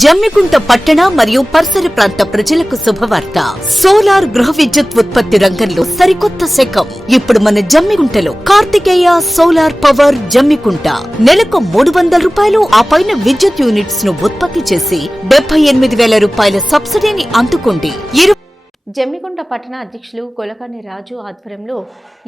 జమ్మికుంట పట్టణ మరియు పరిసర ప్రాంత ప్రజలకు శుభవార్త. సోలార్ గృహ విద్యుత్ ఉత్పత్తి రంగంలో సరికొత్త శకం. ఇప్పుడు మన జమ్మికుంటలో కార్తికేయ సోలార్ పవర్ జమ్మికుంట. నెలకు మూడు వందల రూపాయలు ఆ పైన విద్యుత్ యూనిట్స్ను ఉత్పత్తి చేసి డెబ్బై ఎనిమిది వేల రూపాయల సబ్సిడీని అందుకోండి. జమ్మిగుండ జమ్మికుంట పట్టణ అధ్యక్షులు కొలకర్ణి రాజు ఆధ్వర్యంలో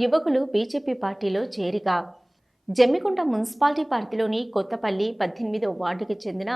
యువకులు బీజేపీ పార్టీలో చేరిక. జమ్మికుంట మున్సిపాలిటీ పరిధిలోని కొత్తపల్లి పద్దెనిమిదో వార్డుకి చెందిన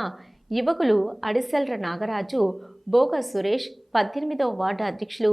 యువకులు అడిసెల్ర నాగరాజు బోగ సురేష్ పద్దెనిమిదో వార్డు అధ్యక్షులు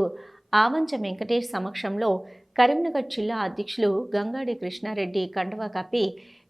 ఆవంచ వెంకటేష్ సమక్షంలో కరీంనగర్ జిల్లా అధ్యక్షులు గంగాడి కృష్ణారెడ్డి కండువా కప్పి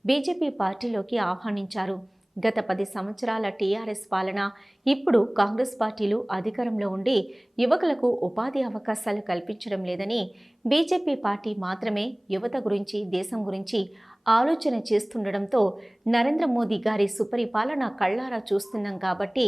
బీజేపీ పార్టీలోకి ఆహ్వానించారు. గత పది సంవత్సరాల టీఆర్ఎస్ పాలన ఇప్పుడు కాంగ్రెస్ పార్టీలు అధికారంలో ఉండి యువకులకు ఉపాధి అవకాశాలు కల్పించడం లేదని బీజేపీ పార్టీ మాత్రమే యువత గురించి దేశం గురించి ఆలోచన చేస్తుండడంతో నరేంద్ర మోదీ గారి సుపరిపాలన కళ్ళారా చూస్తున్నాం కాబట్టి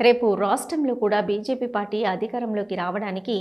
రేపు రాష్ట్రంలో కూడా బీజేపీ పార్టీ అధికారంలోకి రావడానికి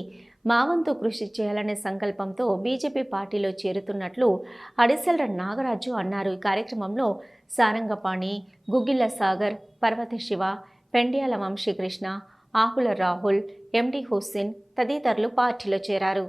మావంతు కృషి చేయాలనే సంకల్పంతో బీజేపీ పార్టీలో చేరుతున్నట్లు అడిసెల్ర నాగరాజు అన్నారు. ఈ కార్యక్రమంలో సారంగపాణి గుగ్గిళ్ళ సాగర్ పర్వత శివ పెండ్యాల వంశీకృష్ణ ఆకుల రాహుల్ ఎండి హుస్సేన్ తదితరులు పార్టీలో చేరారు.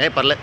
ఏ పర్లేదు